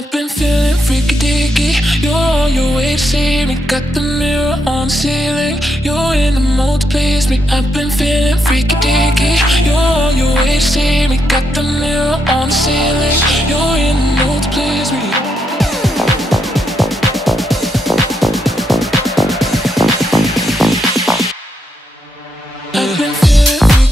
I've been feeling freaky deaky. You're on your way to see me. Got the mirror on the ceiling. You're in the mood to please me. I've been feeling freaky deaky. You're on your way to see me. Got the mirror on the ceiling.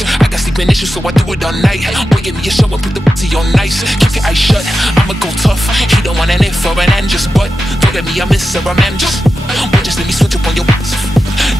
It. I got sleeping issues, so I do it all night. Give me a show and put the pussy on nice. Keep your eyes shut. I'ma go tough. He don't want an if or an and just but. Don't get me a miss a man just. Boy, just let me switch up on your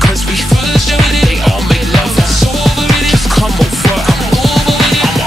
Cause we first they all make love. So over it. Just come over. I'm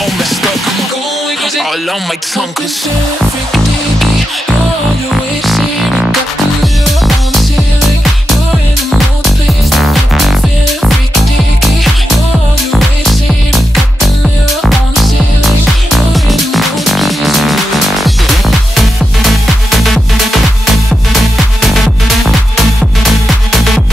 all messed up. I'm going All on my tongue, cause.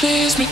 Please me.